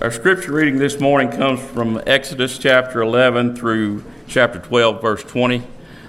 Our scripture reading this morning comes from Exodus chapter 11 through chapter 12, verse 20. I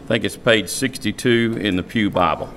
think it's page 62 in the Pew Bible.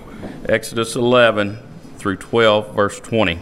Exodus 11 through 12, verse 20.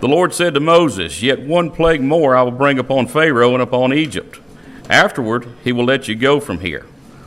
The Lord said to Moses, Yet one plague more I will bring upon Pharaoh and upon Egypt. Afterward, he will let you go from here.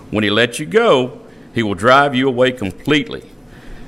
When he lets you go, he will drive you away completely.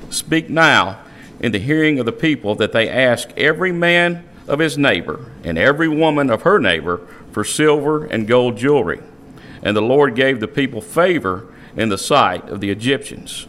Speak now in the hearing of the people that they ask every man of his neighbor and every woman of her neighbor for silver and gold jewelry. And the Lord gave the people favor in the sight of the Egyptians.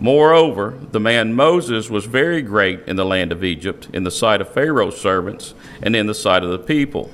Moreover, the man Moses was very great in the land of Egypt, in the sight of Pharaoh's servants, and in the sight of the people.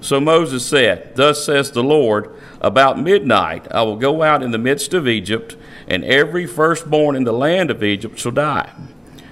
So Moses said, Thus says the Lord, About midnight I will go out in the midst of Egypt, and every firstborn in the land of Egypt shall die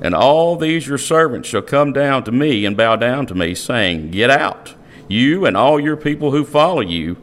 and all these your servants shall come down to me and bow down to me, saying, Get out, you and all your people who follow you,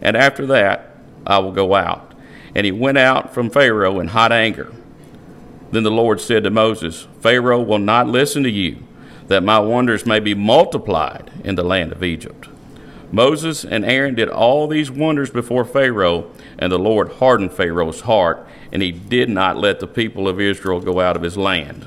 and after that I will go out. And he went out from Pharaoh in hot anger. Then the Lord said to Moses, Pharaoh will not listen to you, that my wonders may be multiplied in the land of Egypt. Moses and Aaron did all these wonders before Pharaoh, and the Lord hardened Pharaoh's heart, and he did not let the people of Israel go out of his land.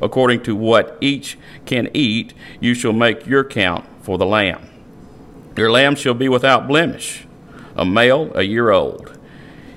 according to what each can eat, you shall make your count for the lamb. Your lamb shall be without blemish, a male a year old.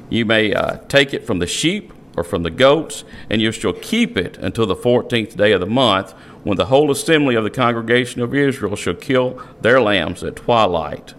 You may uh, take it from the sheep or from the goats, and you shall keep it until the fourteenth day of the month, when the whole assembly of the congregation of Israel shall kill their lambs at twilight.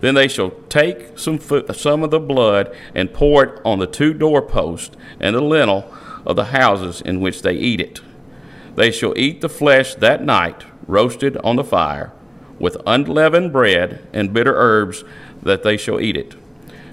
Then they shall take some, some of the blood and pour it on the two doorposts and the lintel of the houses in which they eat it. They shall eat the flesh that night, roasted on the fire, with unleavened bread and bitter herbs, that they shall eat it.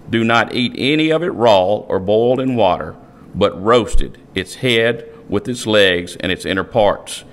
Do not eat any of it raw or boiled in water, but roasted, its head with its legs and its inner parts.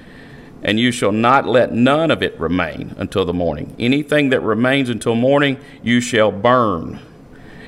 And you shall not let none of it remain until the morning. Anything that remains until morning you shall burn.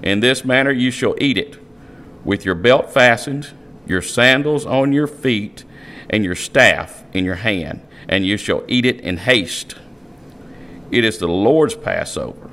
In this manner you shall eat it, with your belt fastened your sandals on your feet, and your staff in your hand, and you shall eat it in haste. It is the Lord's Passover.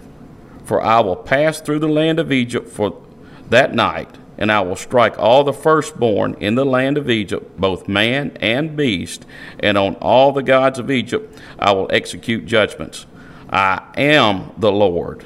For I will pass through the land of Egypt for that night, and I will strike all the firstborn in the land of Egypt, both man and beast, and on all the gods of Egypt I will execute judgments. I am the Lord.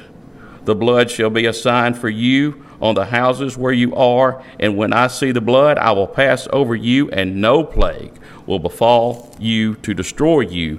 The blood shall be a sign for you on the houses where you are, and when I see the blood, I will pass over you, and no plague will befall you to destroy you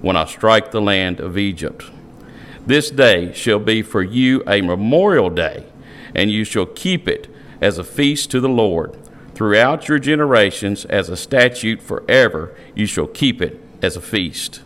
when I strike the land of Egypt. This day shall be for you a memorial day, and you shall keep it as a feast to the Lord. Throughout your generations, as a statute forever, you shall keep it as a feast.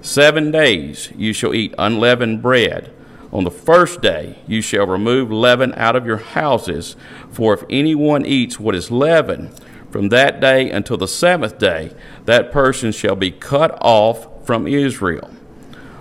Seven days you shall eat unleavened bread. On the first day you shall remove leaven out of your houses, for if anyone eats what is leavened, from that day until the seventh day, that person shall be cut off from Israel.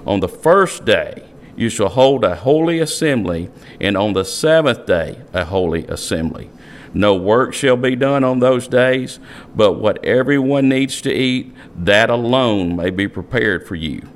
On the first day you shall hold a holy assembly, and on the seventh day a holy assembly. No work shall be done on those days, but what everyone needs to eat, that alone may be prepared for you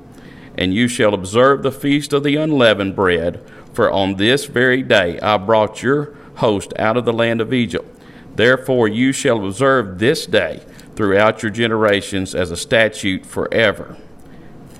and you shall observe the feast of the unleavened bread, for on this very day I brought your host out of the land of Egypt. Therefore you shall observe this day throughout your generations as a statute forever.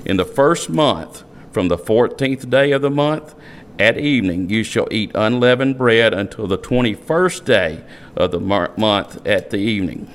In the first month, From the fourteenth day of the month at evening you shall eat unleavened bread until the twenty first day of the month at the evening.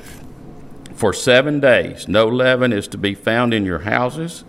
For seven days no leaven is to be found in your houses.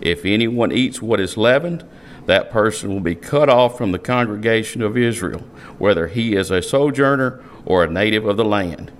If anyone eats what is leavened, that person will be cut off from the congregation of Israel, whether he is a sojourner or a native of the land.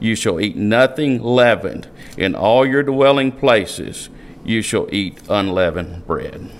You shall eat nothing leavened. In all your dwelling places, you shall eat unleavened bread.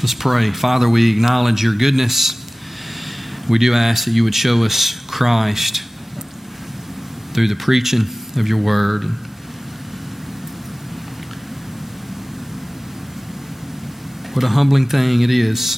Let's pray. Father, we acknowledge your goodness. We do ask that you would show us Christ through the preaching of your word. What a humbling thing it is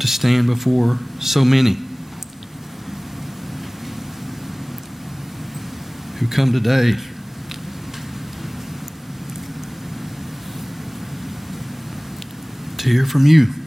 to stand before so many who come today to hear from you.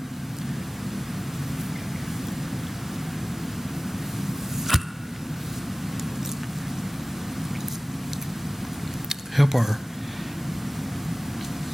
Help our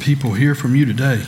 people hear from you today.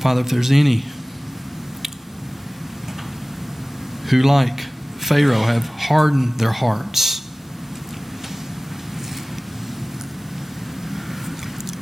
Father, if there's any who, like Pharaoh, have hardened their hearts,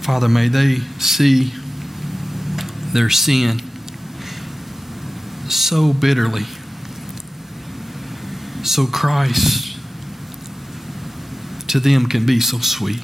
Father, may they see their sin so bitterly, so Christ to them can be so sweet.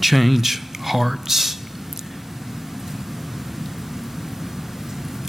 Change hearts.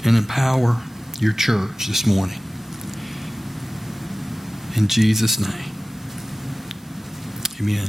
and empower your church this morning. In Jesus' name. Amen.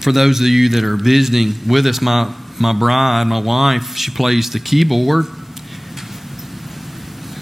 For those of you that are visiting with us, my, my bride, my wife, she plays the keyboard.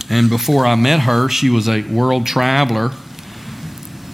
And before I met her, she was a world traveler.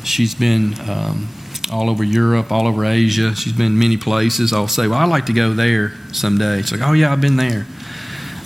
She's been um, all over Europe, all over Asia. She's been many places. I'll say, Well, I'd like to go there someday. She's like, Oh, yeah, I've been there.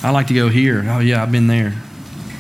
I like to go here. Oh, yeah, I've been there.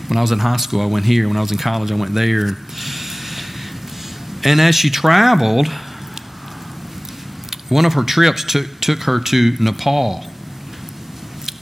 When I was in high school, I went here. When I was in college, I went there. And as she traveled, one of her trips took, took her to Nepal.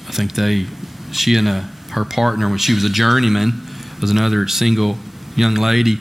I think they, she and a, uh, her partner, when she was a journeyman, was another single young lady.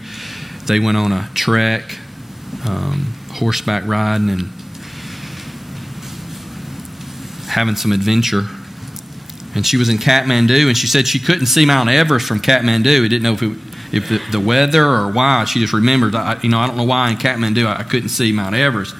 They went on a trek um, horseback riding and having some adventure. And she was in Kathmandu, and she said she couldn't see Mount Everest from Kathmandu. He didn't know if, it, if the, the, weather or why. She just remembered, I, you know, I don't know why in Kathmandu I, I couldn't see Mount Everest.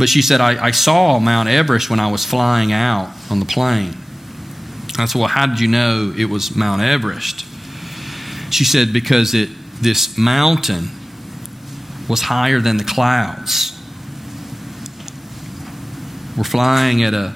But she said, I, I saw Mount Everest when I was flying out on the plane. I said, Well, how did you know it was Mount Everest? She said, Because it, this mountain was higher than the clouds. We're flying at a,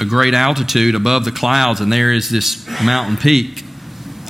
a great altitude above the clouds, and there is this mountain peak,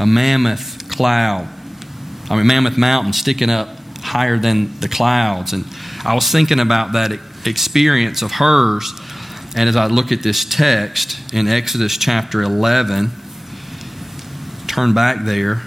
a mammoth cloud, I mean, mammoth mountain sticking up higher than the clouds. And I was thinking about that experience of hers. And as I look at this text in Exodus chapter 11, turn back there.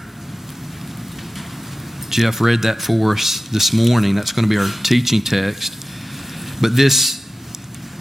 Jeff read that for us this morning. That's going to be our teaching text. But this,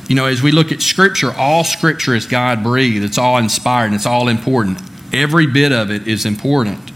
you know, as we look at Scripture, all Scripture is God breathed, it's all inspired, and it's all important. Every bit of it is important.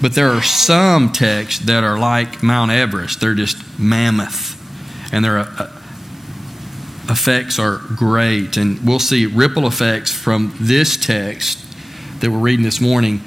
But there are some texts that are like Mount Everest, they're just mammoth, and their uh, effects are great. And we'll see ripple effects from this text that we're reading this morning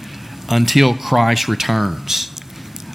until Christ returns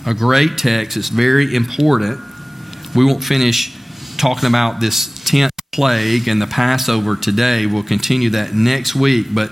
a great text. It's very important. We won't finish talking about this 10th plague and the Passover today. We'll continue that next week. But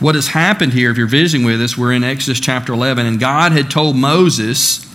what has happened here, if you're visiting with us, we're in Exodus chapter 11, and God had told Moses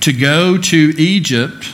to go to Egypt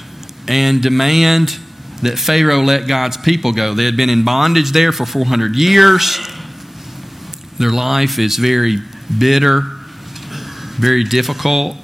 and demand that Pharaoh let God's people go. They had been in bondage there for 400 years. Their life is very bitter, very difficult.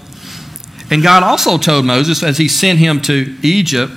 And God also told Moses, as he sent him to Egypt,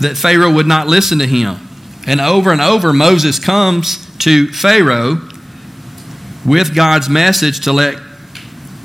that Pharaoh would not listen to him. And over and over, Moses comes to Pharaoh with God's message to let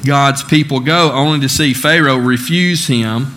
God's people go, only to see Pharaoh refuse him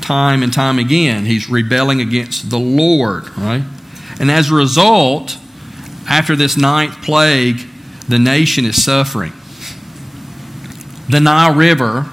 time and time again. He's rebelling against the Lord, right? And as a result, after this ninth plague, the nation is suffering. The Nile River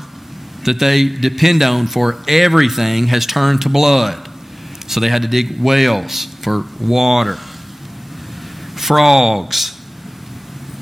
that they depend on for everything has turned to blood. So they had to dig wells for water. Frogs,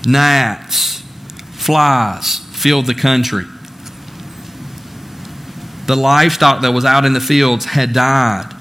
gnats, flies filled the country. The livestock that was out in the fields had died.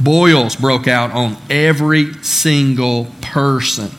Boils broke out on every single person.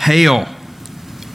Hail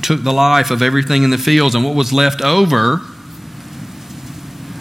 took the life of everything in the fields, and what was left over,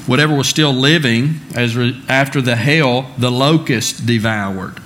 whatever was still living, as re- after the hail, the locust devoured.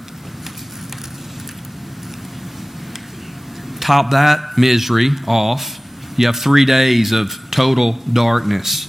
Top that misery off, you have three days of total darkness.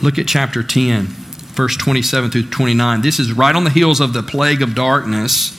Look at chapter 10, verse 27 through 29. This is right on the heels of the plague of darkness.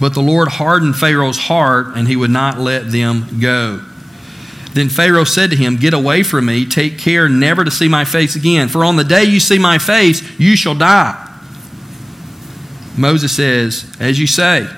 But the Lord hardened Pharaoh's heart, and he would not let them go. Then Pharaoh said to him, Get away from me, take care never to see my face again, for on the day you see my face, you shall die. Moses says, As you say,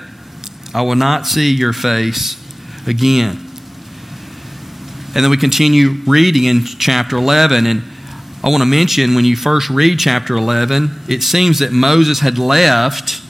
I will not see your face again. And then we continue reading in chapter 11. And I want to mention when you first read chapter 11, it seems that Moses had left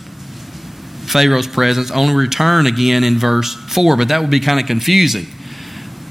Pharaoh's presence, only return again in verse 4. But that would be kind of confusing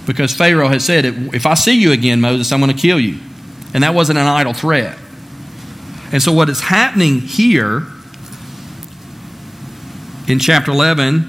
because Pharaoh had said, If I see you again, Moses, I'm going to kill you. And that wasn't an idle threat. And so, what is happening here in chapter 11,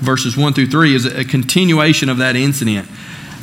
verses 1 through 3, is a continuation of that incident.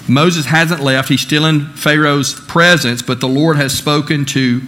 Moses hasn't left, he's still in Pharaoh's presence, but the Lord has spoken to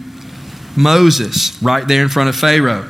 Moses right there in front of Pharaoh.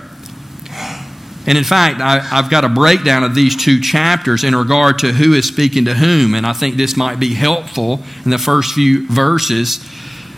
And in fact, I, have got a breakdown of these two chapters in regard to who is speaking to whom, and I think this might be helpful in the first few verses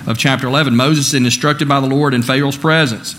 of chapter 11. Moses is instructed by the Lord in Pharaoh's presence.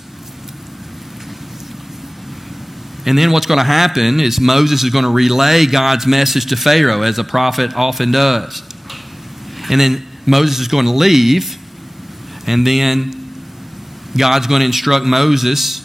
And then what's going to happen is Moses is going to relay God's message to Pharaoh, as a prophet often does. And then Moses is going to leave, and then God's going to instruct Moses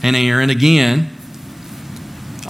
and Aaron again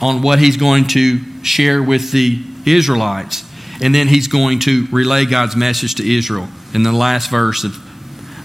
on what he's going to share with the Israelites. And then he's going to relay God's message to Israel. In the last verse of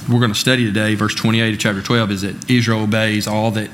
we're going to study today, verse 28 of chapter 12, is that Israel obeys all that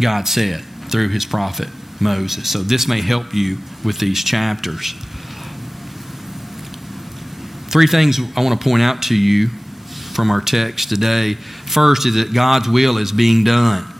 God said through his prophet Moses. So this may help you with these chapters. Three things I want to point out to you from our text today. First is that God's will is being done.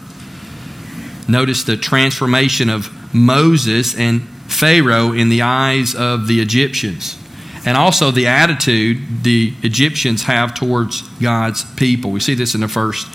Notice the transformation of Moses and Pharaoh in the eyes of the Egyptians. And also the attitude the Egyptians have towards God's people. We see this in the first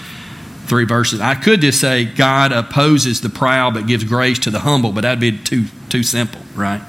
three verses. I could just say God opposes the proud but gives grace to the humble, but that'd be too too simple, right?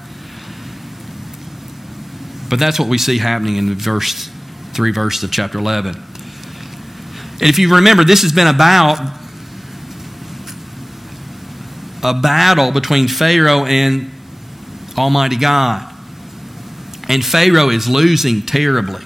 But that's what we see happening in verse three verses of chapter 11. And if you remember, this has been about a battle between Pharaoh and Almighty God. And Pharaoh is losing terribly.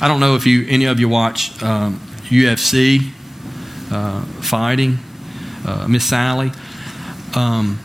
I don't know if you any of you watch um, UFC uh, fighting, uh, Miss Sally. Um,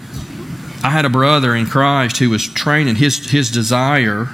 I had a brother in Christ who was training. His his desire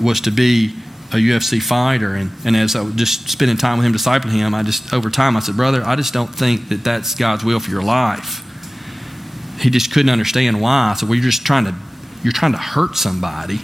was to be a UFC fighter, and, and as I was just spending time with him, discipling him, I just over time I said, brother, I just don't think that that's God's will for your life. He just couldn't understand why. So well, you're just trying to you're trying to hurt somebody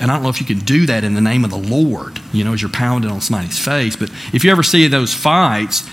and I don't know if you can do that in the name of the Lord, you know, as you're pounding on somebody's face. But if you ever see those fights,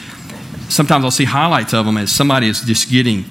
sometimes I'll see highlights of them as somebody is just getting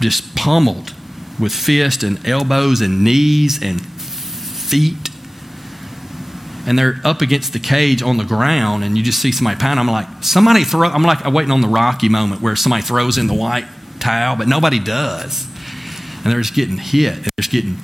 just pummeled with fists and elbows and knees and feet. And they're up against the cage on the ground, and you just see somebody pound. I'm like, somebody throw. I'm like, I'm waiting on the Rocky moment where somebody throws in the white towel, but nobody does, and they're just getting hit. And They're just getting,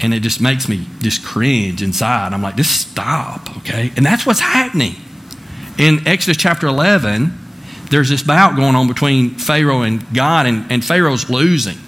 and it just makes me just cringe inside. I'm like, just stop, okay? And that's what's happening in Exodus chapter 11. There's this bout going on between Pharaoh and God, and, and Pharaoh's losing,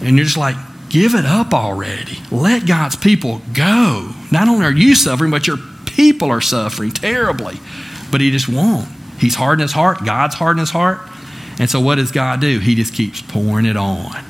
and you're just like, Give it up already. Let God's people go. Not only are you suffering, but your people are suffering terribly. But He just won't. He's hard in His heart. God's hard in His heart. And so, what does God do? He just keeps pouring it on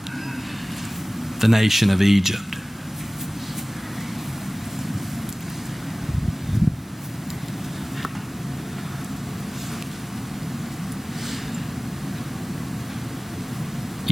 the nation of Egypt.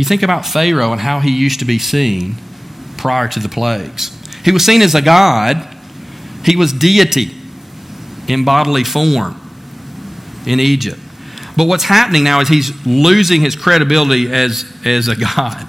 You think about Pharaoh and how he used to be seen prior to the plagues. He was seen as a god, he was deity in bodily form in Egypt. But what's happening now is he's losing his credibility as, as a god.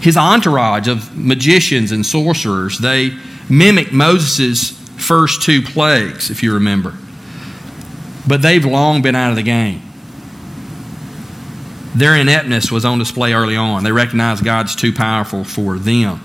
His entourage of magicians and sorcerers, they mimic Moses' first two plagues, if you remember. But they've long been out of the game. Their ineptness was on display early on. They recognized God's too powerful for them.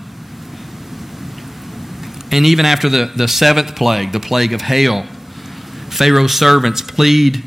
And even after the, the seventh plague, the plague of hail, Pharaoh's servants plead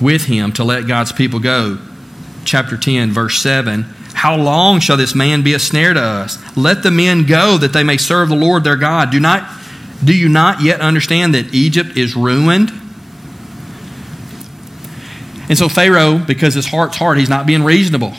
with him to let God's people go. Chapter 10, verse 7 How long shall this man be a snare to us? Let the men go that they may serve the Lord their God. Do, not, do you not yet understand that Egypt is ruined? And so Pharaoh, because his heart's hard, he's not being reasonable.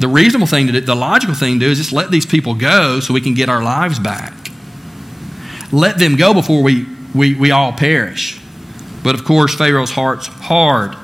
The reasonable thing to do, the logical thing to do is just let these people go so we can get our lives back. Let them go before we, we, we all perish. But of course, Pharaoh's heart's hard.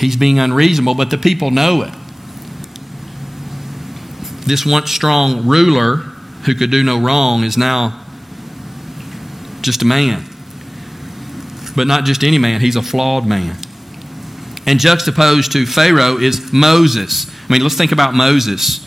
He's being unreasonable, but the people know it. This once strong ruler who could do no wrong is now just a man. But not just any man, he's a flawed man. And juxtaposed to Pharaoh is Moses. I mean, let's think about Moses.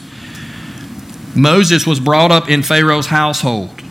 Moses was brought up in Pharaoh's household.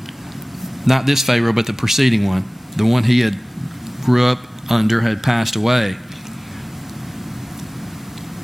Not this Pharaoh, but the preceding one. The one he had grew up under had passed away.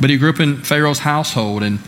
But he grew up in Pharaoh's household, and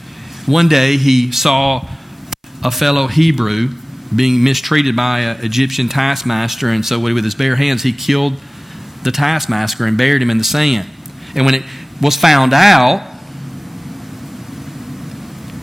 one day he saw a fellow Hebrew being mistreated by an Egyptian taskmaster, and so with his bare hands he killed the taskmaster and buried him in the sand. And when it was found out,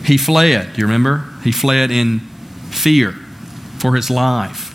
he fled. Do you remember? He fled in fear for his life.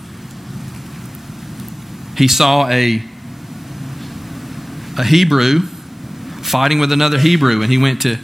He saw a, a Hebrew fighting with another Hebrew, and he went to,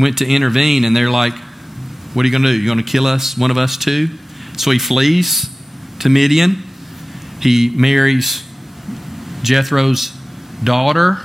went to intervene, and they're like, What are you going to do? You're going to kill us, one of us too? So he flees to Midian. He marries Jethro's daughter,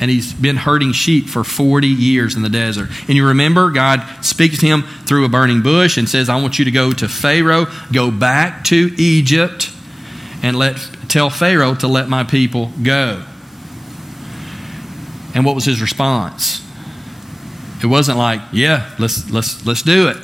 and he's been herding sheep for 40 years in the desert. And you remember, God speaks to him through a burning bush and says, I want you to go to Pharaoh, go back to Egypt, and let, tell Pharaoh to let my people go. And what was his response? It wasn't like, yeah, let's, let's, let's do it.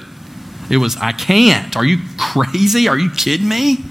It was, I can't. Are you crazy? Are you kidding me?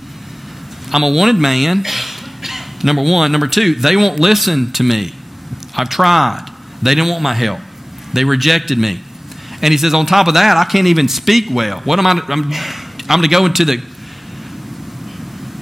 I'm a wanted man. Number one. Number two, they won't listen to me. I've tried. They didn't want my help. They rejected me. And he says, on top of that, I can't even speak well. What am I? I'm, I'm going to go into the,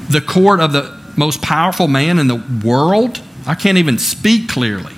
the court of the most powerful man in the world. I can't even speak clearly.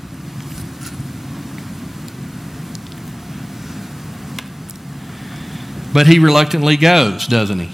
But he reluctantly goes, doesn't he?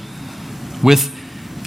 With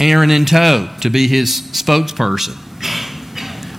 Aaron in tow to be his spokesperson.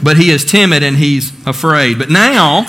But he is timid and he's afraid. But now,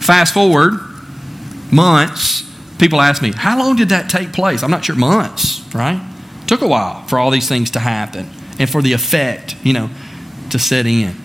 fast forward months, people ask me, how long did that take place? I'm not sure, months, right? Took a while for all these things to happen and for the effect, you know, to set in.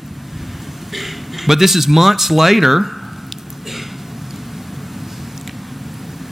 But this is months later.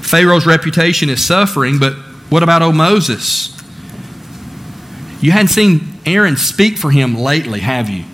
Pharaoh's reputation is suffering, but what about old Moses? You hadn't seen Aaron speak for him lately, have you?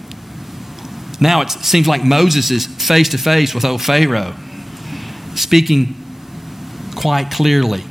Now it seems like Moses is face to face with old Pharaoh, speaking quite clearly.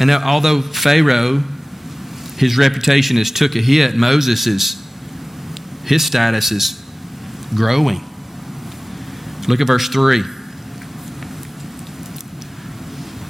And although Pharaoh, his reputation has took a hit, Moses is, his status is growing. Look at verse 3.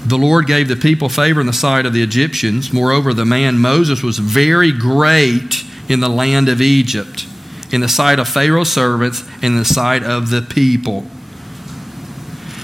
The Lord gave the people favor in the sight of the Egyptians. Moreover, the man Moses was very great in the land of Egypt, in the sight of Pharaoh's servants, in the sight of the people.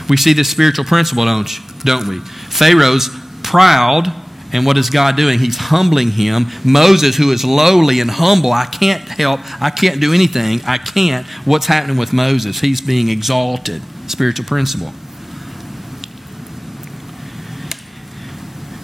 We see this spiritual principle, don't, you, don't we? Pharaoh's proud, and what is God doing? He's humbling him. Moses, who is lowly and humble, I can't help, I can't do anything, I can't. What's happening with Moses? He's being exalted. Spiritual principle.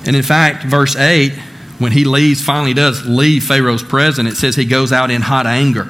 And in fact, verse 8, when he leaves, finally does leave Pharaoh's presence, it says he goes out in hot anger.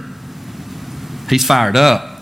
He's fired up.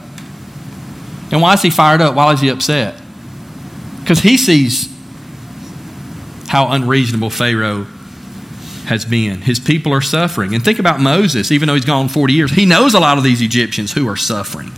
And why is he fired up? Why is he upset? Because he sees how unreasonable Pharaoh has been. His people are suffering. And think about Moses, even though he's gone 40 years, he knows a lot of these Egyptians who are suffering.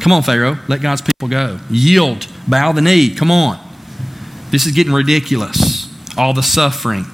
Come on, Pharaoh, let God's people go. Yield, bow the knee, come on. This is getting ridiculous. All the suffering.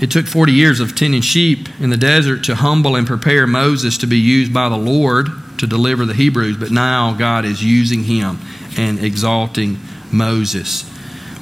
It took 40 years of tending sheep in the desert to humble and prepare Moses to be used by the Lord to deliver the Hebrews, but now God is using him and exalting Moses.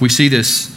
We see this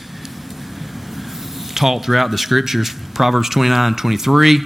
taught throughout the scriptures. Proverbs 29 23.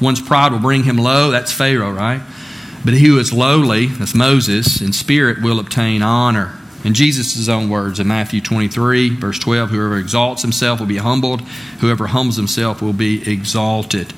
One's pride will bring him low. That's Pharaoh, right? But he who is lowly, that's Moses, in spirit will obtain honor. In Jesus' own words in Matthew 23, verse 12, whoever exalts himself will be humbled, whoever humbles himself will be exalted.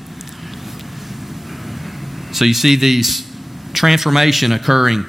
So you see these transformation occurring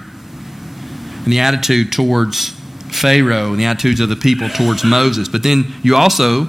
in the attitude towards Pharaoh and the attitudes of the people towards Moses. But then you also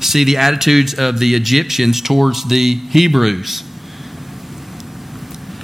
see the attitudes of the Egyptians towards the Hebrews.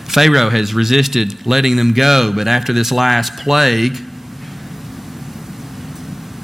Pharaoh has resisted letting them go, but after this last plague,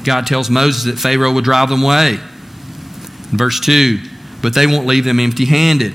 God tells Moses that Pharaoh will drive them away. Verse 2, but they won't leave them empty handed.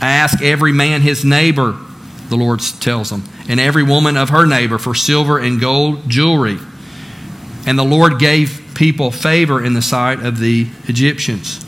Ask every man his neighbor, the Lord tells them, and every woman of her neighbor for silver and gold jewelry. And the Lord gave people favor in the sight of the Egyptians.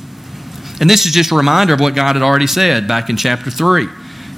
And this is just a reminder of what God had already said back in chapter 3.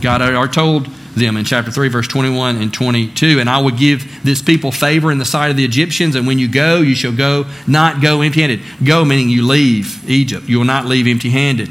God had told them in chapter 3, verse 21 and 22. And I will give this people favor in the sight of the Egyptians, and when you go, you shall go, not go empty handed. Go, meaning you leave Egypt. You will not leave empty handed.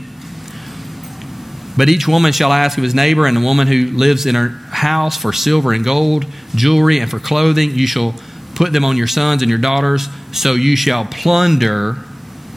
But each woman shall ask of his neighbor, and the woman who lives in her house for silver and gold, jewelry, and for clothing. You shall put them on your sons and your daughters, so you shall plunder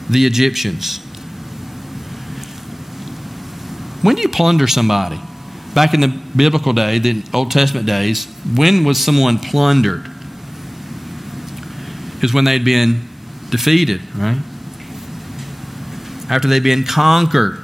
the Egyptians. When do you plunder somebody? Back in the biblical day, the Old Testament days, when was someone plundered? Is when they'd been defeated, right? After they'd been conquered.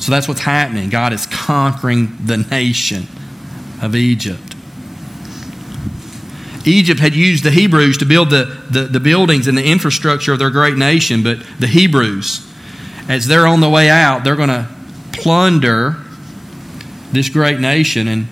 So that's what's happening. God is conquering the nation of Egypt. Egypt had used the Hebrews to build the, the, the, buildings and the infrastructure of their great nation, but the Hebrews, as they're on the way out, they're going to plunder this great nation. And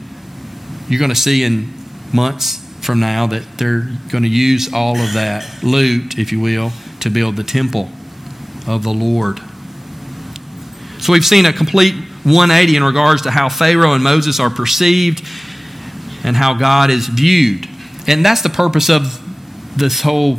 you're going to see in months from now that they're going to use all of that loot, if you will, to build the temple of the Lord. So we've seen a complete 180 in regards to how Pharaoh and Moses are perceived and how God is viewed. And that's the purpose of this whole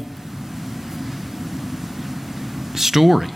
story.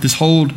This whole,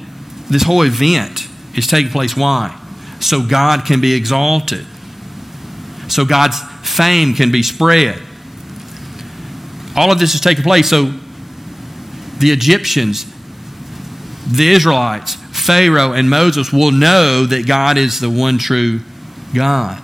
this whole event is taking place. Why? So God can be exalted. So God's fame can be spread. All of this is taking place. So the Egyptians, the Israelites, Pharaoh, and Moses will know that God is the one true God.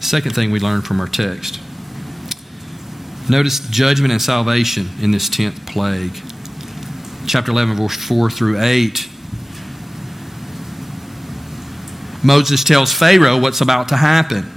Second thing we learn from our text. Notice judgment and salvation in this 10th plague. Chapter 11, verse 4 through 8. Moses tells Pharaoh what's about to happen.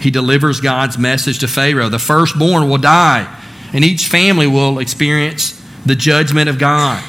He delivers God's message to Pharaoh. The firstborn will die. And each family will experience the judgment of God.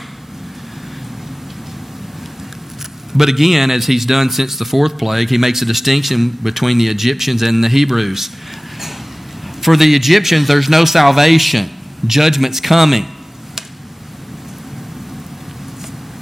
But again, as he's done since the fourth plague, he makes a distinction between the Egyptians and the Hebrews. For the Egyptians, there's no salvation, judgment's coming.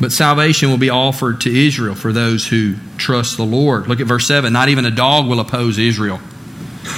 But salvation will be offered to Israel for those who trust the Lord. Look at verse 7. Not even a dog will oppose Israel,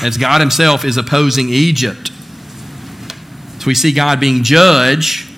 as God Himself is opposing Egypt. So we see God being judge,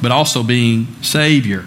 but also being Savior.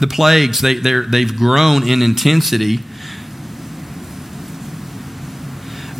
The plagues, they, they've grown in intensity.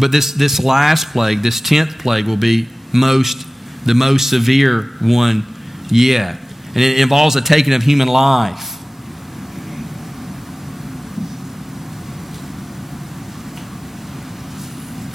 But this, this last plague, this tenth plague, will be most the most severe one yet. And it involves a taking of human life.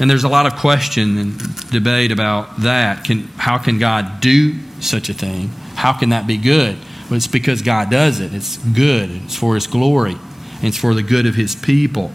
And there's a lot of question and debate about that. Can, how can God do such a thing? How can that be good? Well, it's because God does it. It's good. It's for His glory. It's for the good of His people.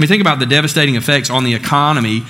I mean, think about the devastating effects on the economy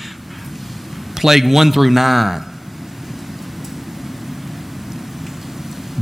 plague 1 through 9.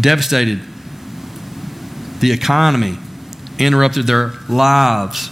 Devastated the economy, interrupted their lives.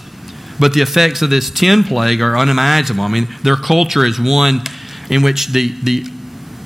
But the effects of this 10 plague are unimaginable. I mean, their culture is one in which the, the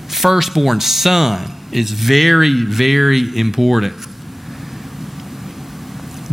firstborn son is very, very important.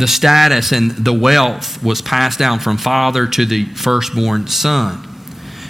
The status and the wealth was passed down from father to the firstborn son.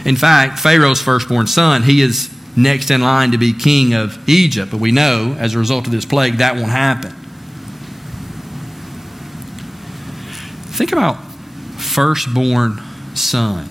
In fact, Pharaoh's firstborn son, he is next in line to be king of Egypt. But we know, as a result of this plague, that won't happen. Think about firstborn son.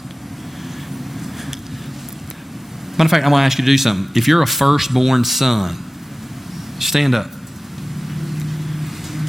Matter of fact, I'm going to ask you to do something. If you're a firstborn son, stand up.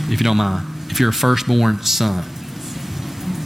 If you don't mind. A firstborn son.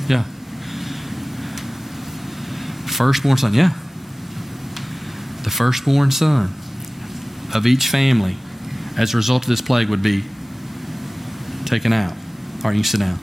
Yeah. Firstborn son, yeah. The firstborn son of each family as a result of this plague would be taken out. All right, you sit down.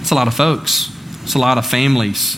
It's a lot of folks, it's a lot of families.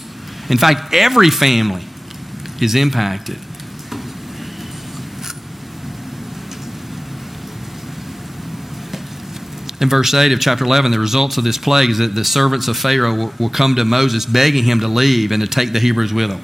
In fact, every family is impacted. In verse 8 of chapter 11, the results of this plague is that the servants of Pharaoh will, will come to Moses begging him to leave and to take the Hebrews with them.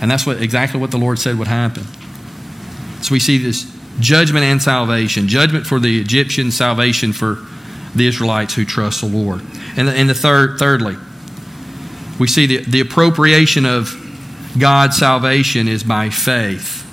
And that's what, exactly what the Lord said would happen. So we see this judgment and salvation judgment for the Egyptians, salvation for the Israelites who trust the Lord. And the, and the third, thirdly, we see the, the appropriation of God's salvation is by faith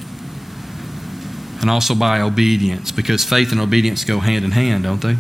and also by obedience because faith and obedience go hand in hand, don't they?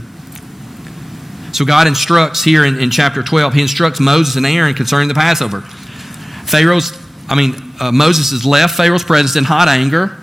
So God instructs here in, in chapter 12, He instructs Moses and Aaron concerning the Passover. Pharaoh's, I mean, uh, Moses has left Pharaoh's presence in hot anger,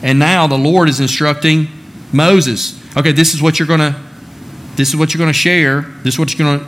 and now the Lord is instructing Moses. Okay, this is what you're going to, this is what you're going to share. This is what you're going to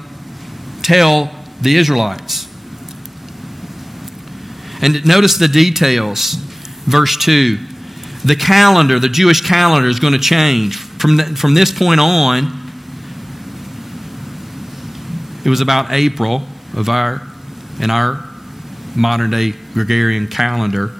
tell the Israelites. And notice the details. Verse 2 the calendar, the Jewish calendar, is going to change. From, the, from this point on, it was about April of our, in our modern day Gregorian calendar.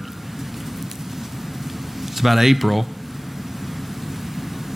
It's about April.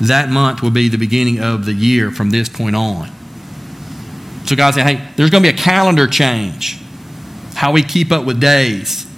That month will be the beginning of the year from this point on. So God said, hey, there's going to be a calendar change. How we keep up with days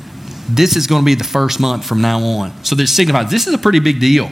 this is going to be the first month from now on. So this signifies this is a pretty big deal,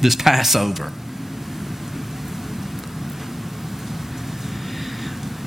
this Passover.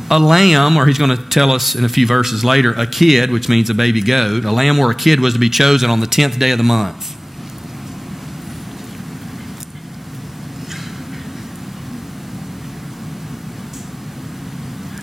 A lamb, or he's going to tell us in a few verses later, a kid, which means a baby goat, a lamb or a kid was to be chosen on the 10th day of the month.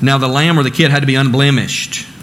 Now, the lamb or the kid had to be unblemished.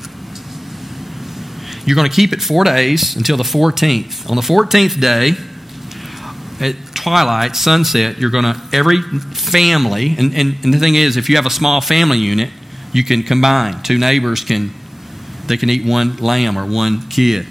You're going to keep it four days until the 14th. On the 14th day, at twilight, sunset, you're going to, every family, and, and, and the thing is, if you have a small family unit, you can combine. Two neighbors can, they can eat one lamb or one kid.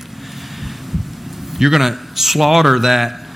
You're going to slaughter that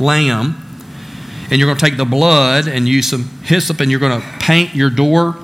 lamb, and you're going to take the blood and use some hyssop, and you're going to paint your door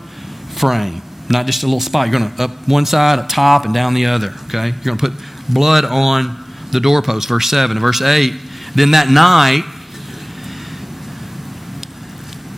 frame not just a little spot. You're going to up one side, up top, and down the other. Okay? You're going to put blood on the doorpost. Verse 7. Verse 8. Then that night,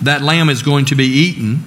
that lamb is going to be eaten.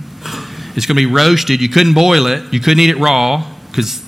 It's going to be roasted. You couldn't boil it. You couldn't eat it raw because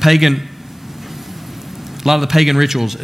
pagan, a lot of the pagan rituals,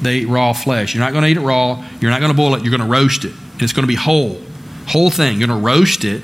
they eat raw flesh. You're not going to eat it raw. You're not going to boil it. You're going to roast it. And it's going to be whole. Whole thing. You're going to roast it.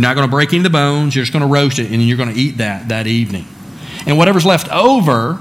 You're not going to break any of the bones. You're just going to roast it, and you're going to eat that that evening. And whatever's left over,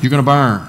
you're going to burn.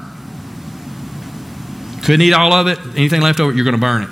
Couldn't eat all of it. Anything left over, you're going to burn it.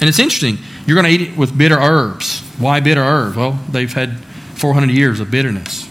And it's interesting. You're going to eat it with bitter herbs. Why bitter herbs? Well, they've had 400 years of bitterness.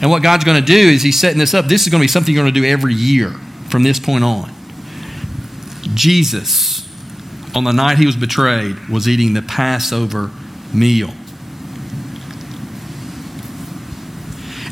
And what God's going to do is He's setting this up. This is going to be something you're going to do every year from this point on. Jesus, on the night he was betrayed, was eating the Passover meal.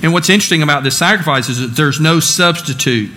And what's interesting about this sacrifice is that there's no substitute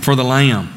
for the lamb.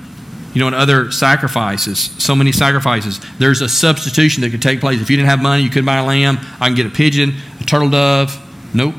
You know, in other sacrifices, so many sacrifices, there's a substitution that could take place. If you didn't have money, you couldn't buy a lamb. I can get a pigeon, a turtle dove. Nope.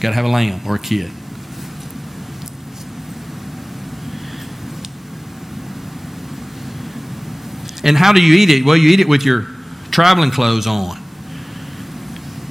Got to have a lamb or a kid. And how do you eat it? Well, you eat it with your traveling clothes on.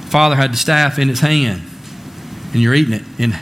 Father had the staff in his hand, and you're eating it in,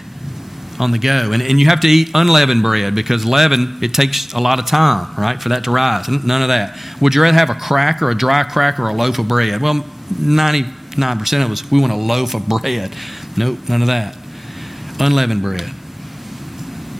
on the go. And, and you have to eat unleavened bread because leaven, it takes a lot of time, right, for that to rise. None of that. Would you rather have a cracker, a dry cracker, or a loaf of bread? Well, 99% of us, we want a loaf of bread. Nope, none of that. Unleavened bread.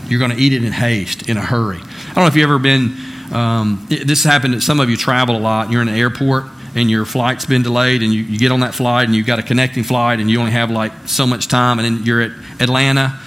You're going to eat it in haste, in a hurry. I don't know if you've ever been um, this happened. Some of you travel a lot. You're in an airport and your flight's been delayed, and you, you get on that flight and you've got a connecting flight, and you only have like so much time, and then you're at Atlanta.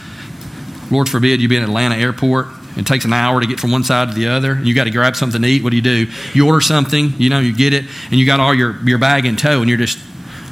Lord forbid you be in Atlanta airport. It takes an hour to get from one side to the other. You got to grab something to eat. What do you do? You order something, you know, you get it, and you got all your, your bag in tow, and you're just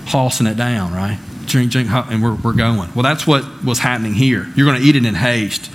hossing it down, right? Drink, drink, and we're, we're going. Well, that's what was happening here. You're going to eat it in haste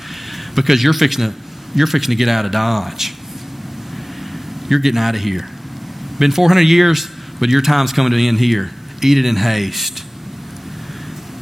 because you're fixing to, you're fixing to get out of Dodge. You're getting out of here. Been 400 years, but your time's coming to an end here. Eat it in haste.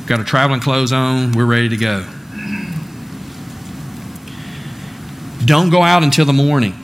Got our traveling clothes on. We're ready to go. Don't go out until the morning.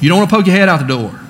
You don't want to poke your head out the door.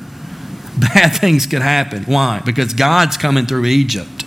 Bad things could happen. Why? Because God's coming through Egypt.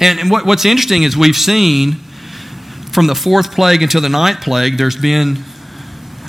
And, and what, what's interesting is we've seen from the fourth plague until the ninth plague, there's been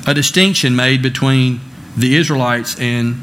a distinction made between the Israelites and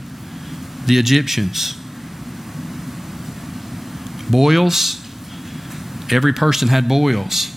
the Egyptians. Boils, every person had boils.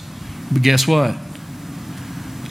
But guess what?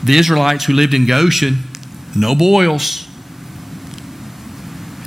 The Israelites who lived in Goshen, no boils.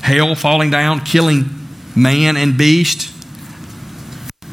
Hail falling down, killing man and beast,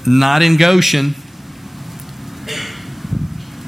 not in Goshen.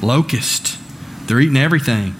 Locust, they're eating everything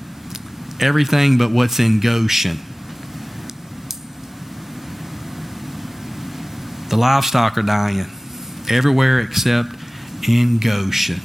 everything but what's in Goshen. The livestock are dying everywhere except in Goshen.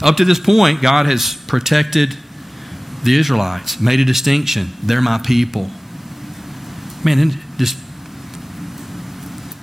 Up to this point, God has protected the Israelites, made a distinction. They're my people. Man, it just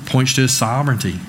points to his sovereignty.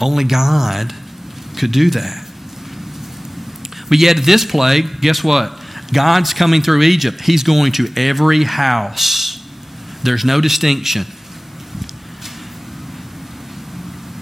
Only God could do that. But yet, this plague, guess what? God's coming through Egypt. He's going to every house. There's no distinction.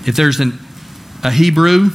If there's an, a Hebrew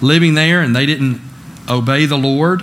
living there and they didn't obey the Lord,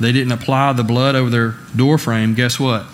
they didn't apply the blood over their doorframe, guess what?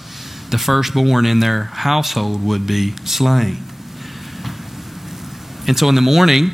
The firstborn in their household would be slain. And so in the morning,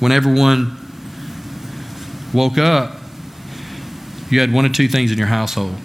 when everyone woke up, you had one of two things in your household.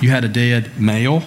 You had a dead male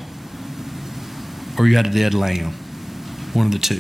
or you had a dead lamb. One of the two.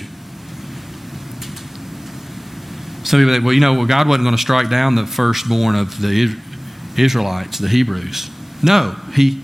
Some people say, well, you know, well, God wasn't going to strike down the firstborn of the Israelites, the Hebrews. No, he,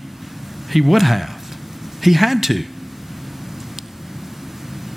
he would have. He had to.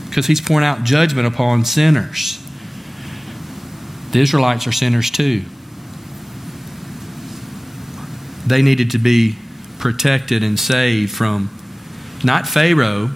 Because he's pouring out judgment upon sinners. The Israelites are sinners too. They needed to be protected and saved from not Pharaoh,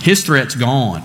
his threat's gone.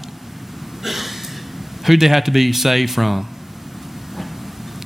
Who'd they have to be saved from?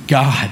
God.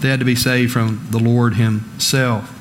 They had to be saved from the Lord Himself.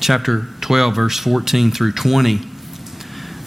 Chapter 12, verse 14 through 20,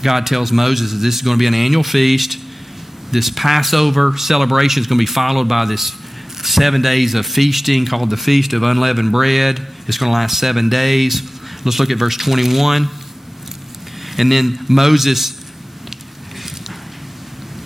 God tells Moses that this is going to be an annual feast. This Passover celebration is going to be followed by this seven days of feasting called the Feast of Unleavened Bread. It's going to last seven days. Let's look at verse 21. And then Moses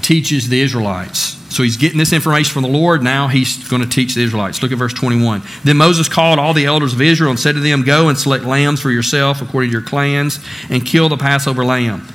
teaches the Israelites. So he's getting this information from the Lord. Now he's going to teach the Israelites. Look at verse 21. Then Moses called all the elders of Israel and said to them, Go and select lambs for yourself according to your clans and kill the Passover lamb.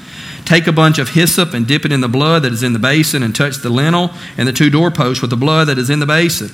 Take a bunch of hyssop and dip it in the blood that is in the basin and touch the lintel and the two doorposts with the blood that is in the basin.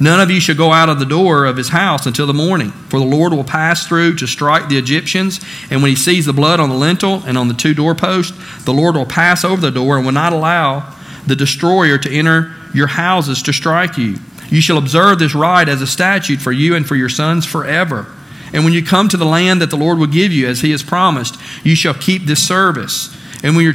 None of you shall go out of the door of his house until the morning, for the Lord will pass through to strike the Egyptians. And when he sees the blood on the lintel and on the two doorposts, the Lord will pass over the door and will not allow the destroyer to enter your houses to strike you. You shall observe this rite as a statute for you and for your sons forever. And when you come to the land that the Lord will give you, as he has promised, you shall keep this service. And when your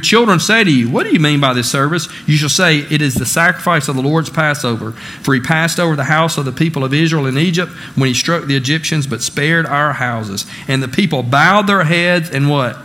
children say to you, What do you mean by this service? You shall say, It is the sacrifice of the Lord's Passover. For he passed over the house of the people of Israel in Egypt when he struck the Egyptians, but spared our houses. And the people bowed their heads and what?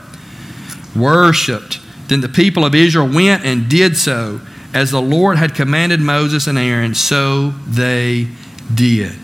Worshipped. Then the people of Israel went and did so. As the Lord had commanded Moses and Aaron, so they did.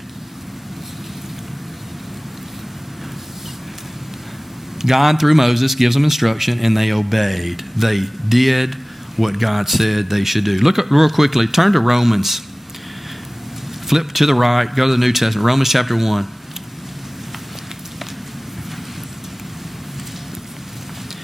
God, through Moses, gives them instruction, and they obeyed. They did what God said they should do. Look real quickly, turn to Romans. Flip to the right, go to the New Testament, Romans chapter 1.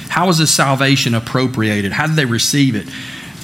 How was this salvation appropriated? How did they receive it?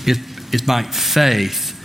it it's by faith,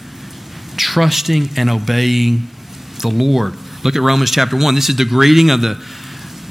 trusting and obeying the Lord. Look at Romans chapter 1. This is the greeting of the,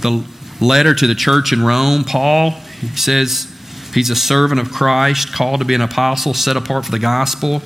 the letter to the church in Rome, Paul, he says he's a servant of Christ, called to be an apostle, set apart for the gospel.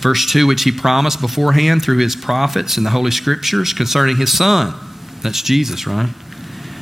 Verse 2, which he promised beforehand through his prophets in the Holy Scriptures concerning his son. That's Jesus, right?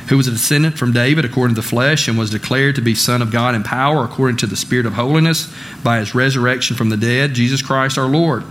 Who was a descendant from David according to the flesh and was declared to be Son of God in power according to the Spirit of holiness by his resurrection from the dead, Jesus Christ our Lord,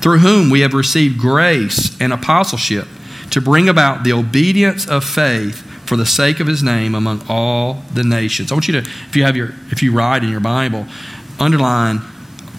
through whom we have received grace and apostleship to bring about the obedience of faith for the sake of his name among all the nations. I want you to, if you have your, if you write in your Bible, underline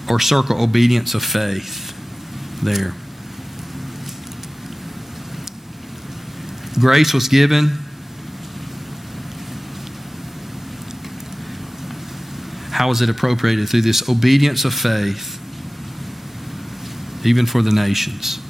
or circle obedience of faith there. Grace was given. How was it appropriated? Through this obedience of faith, even for the nations.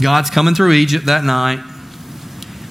God's coming through Egypt that night,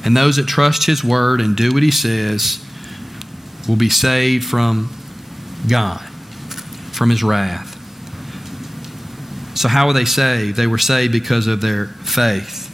and those that trust His word and do what He says will be saved from God, from His wrath. So, how were they saved? They were saved because of their faith.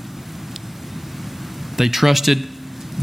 They trusted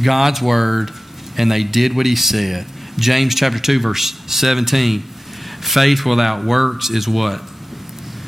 God's word and they did what He said. James chapter 2, verse 17. Faith without works is what?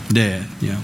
Dead. Yeah.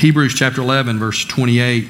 Hebrews chapter 11, verse 28.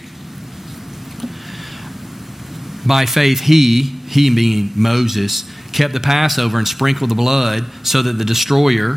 By faith, he, he being Moses, kept the Passover and sprinkled the blood so that the destroyer,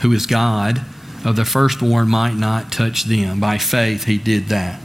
who is God, of the firstborn might not touch them. By faith, he did that.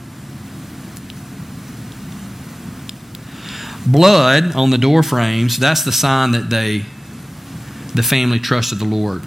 Blood on the door frames, that's the sign that they, the family trusted the Lord.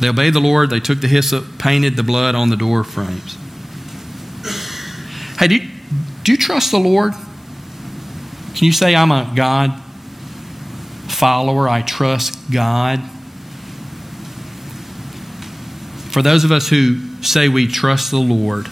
They obeyed the Lord. They took the hyssop, painted the blood on the door frames. Hey, do you, do you trust the Lord? Can you say, I'm a God follower? I trust God? For those of us who say we trust the Lord,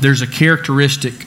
there's a characteristic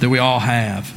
that we all have.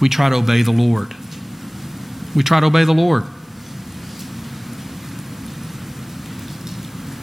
We try to obey the Lord. We try to obey the Lord.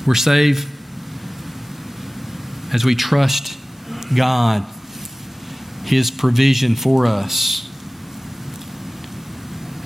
We're saved as we trust God. his provision for us.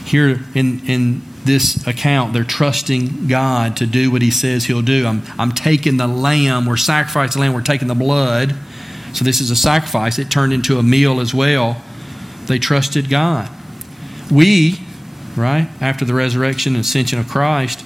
Here in, in this account, they're trusting God to do what he says he'll do. I'm, I'm taking the lamb, we're sacrificing the lamb, we're taking the blood. So this is a sacrifice. It turned into a meal as well. They trusted God. We, right, after the resurrection and ascension of Christ,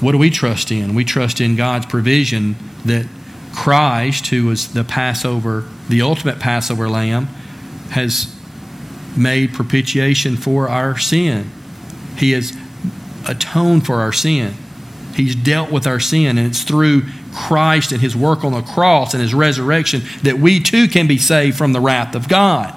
what do we trust in? We trust in God's provision that Christ, who was the Passover, the ultimate Passover lamb, has made propitiation for our sin. He has atoned for our sin. He's dealt with our sin, and it's through Christ and his work on the cross and his resurrection that we too can be saved from the wrath of God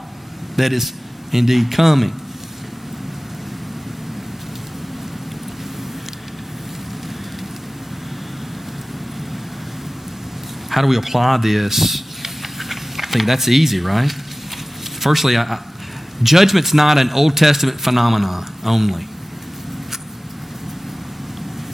that is indeed coming. How do we apply this? I think that's easy, right? Firstly, I, I, judgment's not an Old Testament phenomenon only.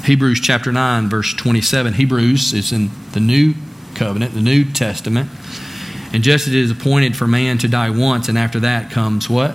Hebrews chapter 9, verse 27. Hebrews is in the New Covenant, the New Testament. And just as it is appointed for man to die once, and after that comes what?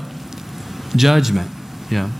Judgment. Yeah.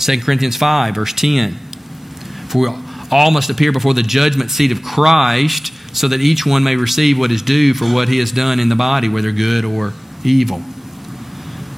2 Corinthians 5, verse 10. For all must appear before the judgment seat of Christ so that each one may receive what is due for what he has done in the body, whether good or evil.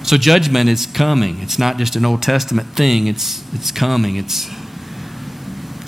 So judgment is coming. It's not just an Old Testament thing, it's, it's coming. It's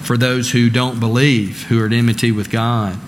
for those who don't believe, who are at enmity with God.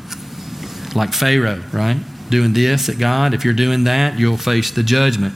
Like Pharaoh, right? Doing this at God. If you're doing that, you'll face the judgment.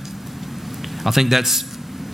I think that's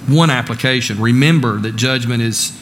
one application. Remember that judgment is,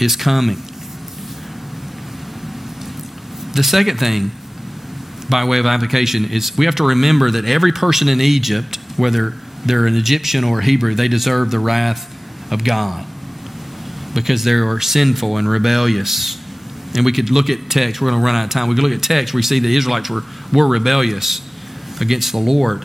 is coming. The second thing, by way of application, is we have to remember that every person in Egypt, whether they're an Egyptian or a Hebrew, they deserve the wrath of God because they are sinful and rebellious. And we could look at text, we're going to run out of time. We could look at text we see the Israelites were, were rebellious against the Lord.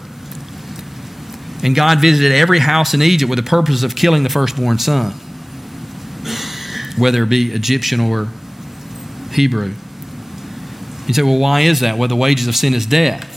And God visited every house in Egypt with the purpose of killing the firstborn son, whether it be Egyptian or Hebrew. You say, well, why is that? Well, the wages of sin is death.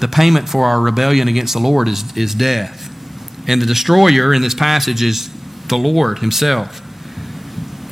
The payment for our rebellion against the Lord is, is death. And the destroyer in this passage is the Lord Himself.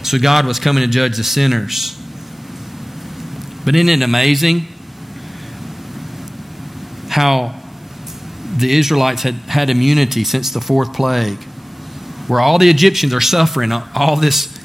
So God was coming to judge the sinners. But isn't it amazing how the Israelites had had immunity since the fourth plague, where all the Egyptians are suffering all this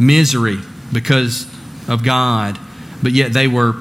misery because of God, but yet they were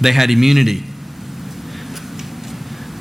they had immunity.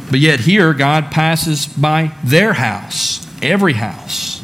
But yet here God passes by their house, every house.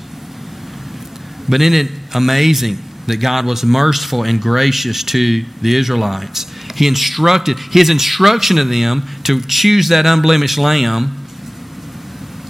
But isn't it amazing that God was merciful and gracious to the Israelites? He instructed his instruction to them to choose that unblemished lamb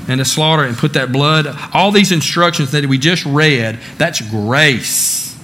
and to slaughter and put that blood. All these instructions that we just read, that's grace.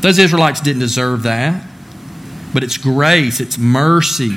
Those Israelites didn't deserve that, but it's grace, it's mercy.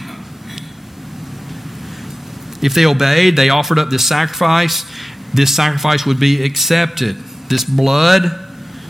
If they obeyed, they offered up this sacrifice, this sacrifice would be accepted. This blood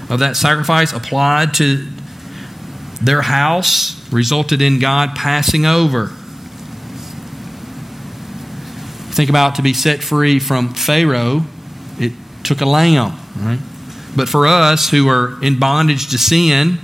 of that sacrifice applied to their house resulted in God passing over. Think about to be set free from Pharaoh, it took a lamb, right? But for us who are in bondage to sin,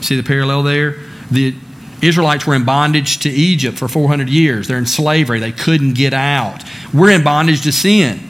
see the parallel there? The Israelites were in bondage to Egypt for 400 years. They're in slavery. They couldn't get out. We're in bondage to sin.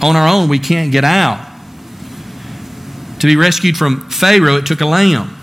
On our own, we can't get out. To be rescued from Pharaoh, it took a lamb.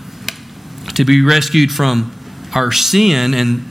To be rescued from our sin and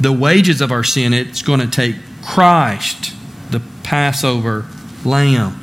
the wages of our sin, it's going to take Christ, the Passover lamb.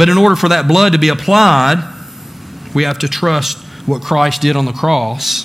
But in order for that blood to be applied, we have to trust what Christ did on the cross.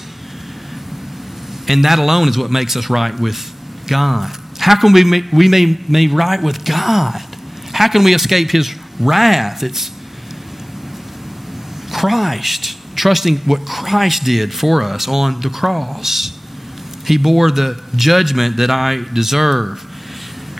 And that alone is what makes us right with God. How can we make, we right with God? How can we escape his wrath? It's Christ, trusting what Christ did for us on the cross. He bore the judgment that I deserve,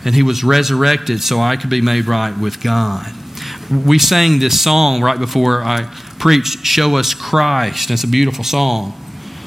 and he was resurrected so I could be made right with God we sang this song right before I preached, Show Us Christ. It's a beautiful song.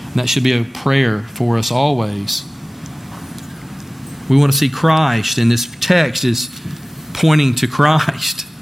And that should be a prayer for us always. We want to see Christ, and this text is pointing to Christ.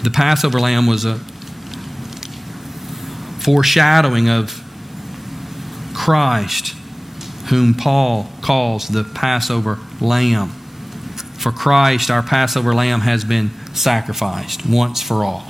The Passover lamb was a foreshadowing of Christ, whom Paul calls the Passover lamb. For Christ, our Passover lamb, has been sacrificed once for all.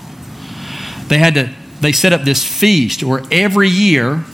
They had to they set up this feast where every year,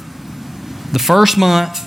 the first month,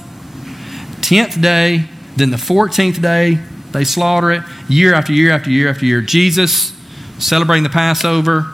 10th day, then the 14th day, they slaughter it year after year after year after year. Jesus celebrating the Passover.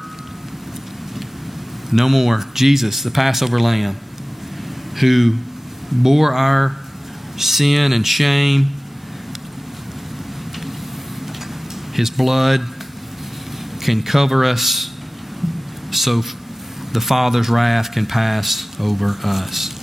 No more. Jesus, the Passover lamb, who bore our sin and shame. His blood can cover us so the Father's wrath can pass over us.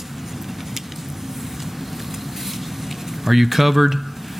Are you covered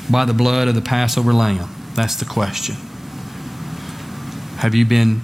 by the blood of the Passover lamb? That's the question. Have you been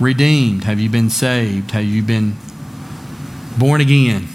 redeemed? Have you been saved? Have you been born again?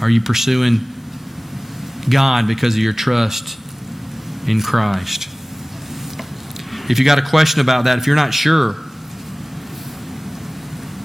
Are you pursuing God because of your trust in Christ? If you got a question about that, if you're not sure,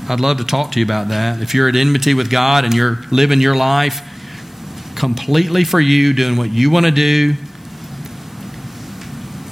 I'd love to talk to you about that. If you're at enmity with God and you're living your life completely for you, doing what you want to do,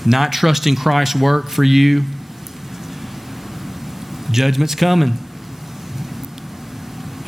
not trusting Christ's work for you, judgment's coming.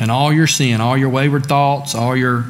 And all your sin, all your wayward thoughts, all your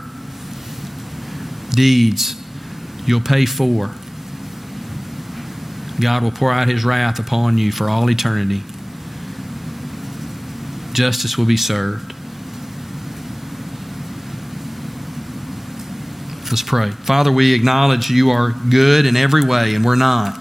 deeds, you'll pay for. God will pour out his wrath upon you for all eternity. Justice will be served. Let's pray. Father, we acknowledge you are good in every way, and we're not.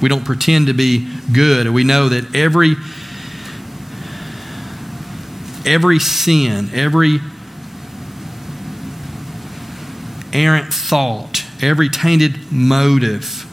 We don't pretend to be good. We know that every every sin, every errant thought, every tainted motive,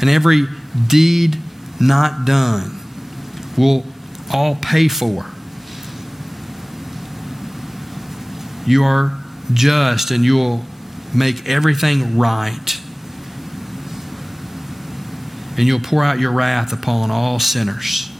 and every deed not done will all pay for. You are just and you will make everything right. And you'll pour out your wrath upon all sinners.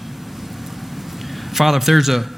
Father, if there's a,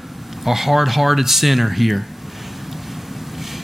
a hard hearted sinner here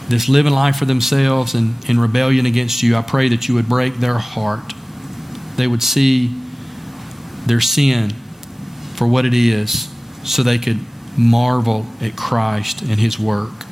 that's living life for themselves and in rebellion against you, I pray that you would break their heart. They would see their sin for what it is so they could marvel at Christ and His work.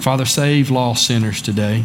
Father, save lost sinners today.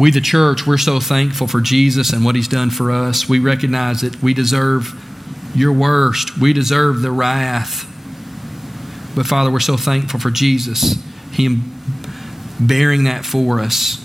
We, the church, we're so thankful for Jesus and what He's done for us. We recognize that we deserve your worst, we deserve the wrath. But Father, we're so thankful for Jesus, Him bearing that for us,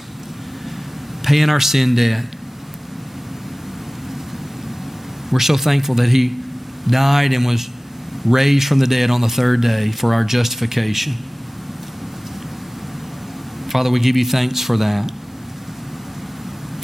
paying our sin debt. We're so thankful that He died and was raised from the dead on the third day for our justification. Father, we give you thanks for that.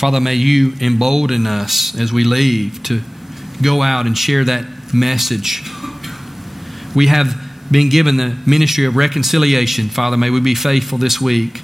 Father, may you embolden us as we leave to go out and share that message. We have been given the ministry of reconciliation. Father, may we be faithful this week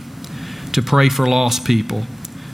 to pray for lost people,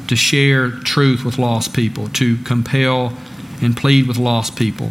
to share truth with lost people, to compel and plead with lost people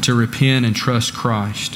to repent and trust Christ.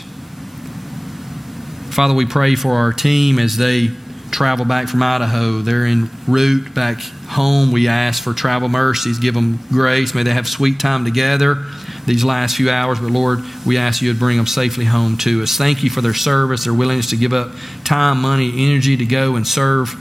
Father, we pray for our team as they travel back from Idaho. They're en route back home. We ask for travel mercies. Give them grace. May they have sweet time together these last few hours. But Lord, we ask you to bring them safely home to us. Thank you for their service, their willingness to give up time, money, energy to go and serve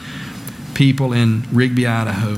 people in Rigby, Idaho.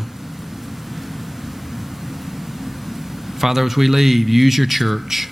Father, as we leave, use your church.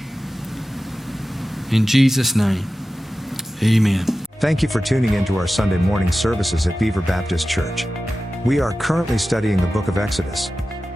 In Jesus' name, amen. Thank you for tuning in to our Sunday morning services at Beaver Baptist Church. We are currently studying the book of Exodus.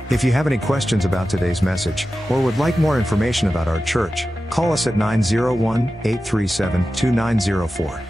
If you have any questions about today's message, or would like more information about our church, call us at 901 837 2904.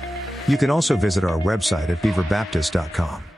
You can also visit our website at beaverbaptist.com.